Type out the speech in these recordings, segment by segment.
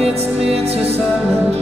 jetzt wir zusammen,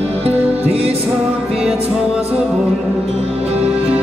dies haben wir zwar so wohl.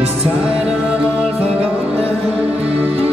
Ist Zeit einmal vergangen,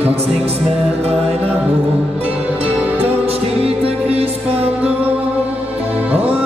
kann's nix mehr einer holen. Dann steht der Christbaum da,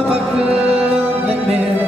Backel und nicht mehr.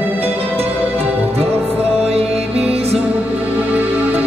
Und da freu ich mich so,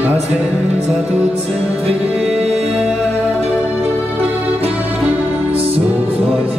als wenn's ein Dutzend wär. So freut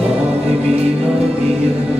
ich mich you.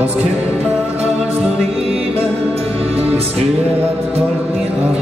Was kennt man als nur nehmen, es hört bald nie auf.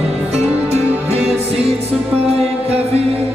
Wir sitzen bei Kaffee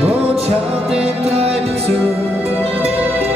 und schauen den Treiben zu.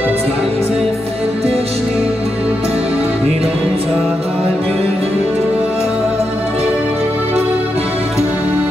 Ganz leise fällt der Schnee in unser Halbjahr.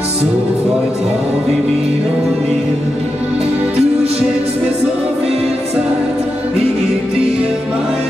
So freut hab ich mich noch nie. Du schenkst mir so viel Zeit, ich geb dir meine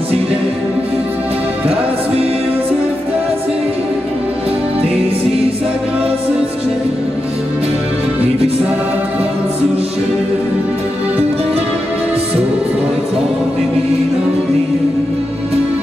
doch uns Recht, dass wir uns öfter sehen. Dies ist ein großes Geschenk, bin ganz so schön. So freut hab ich mich noch nie.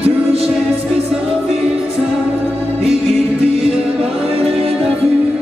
Du schenkst mir so viel Zeit, ich geb dir meine dafür.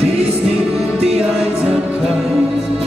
Dies nimmt die Einsamkeit,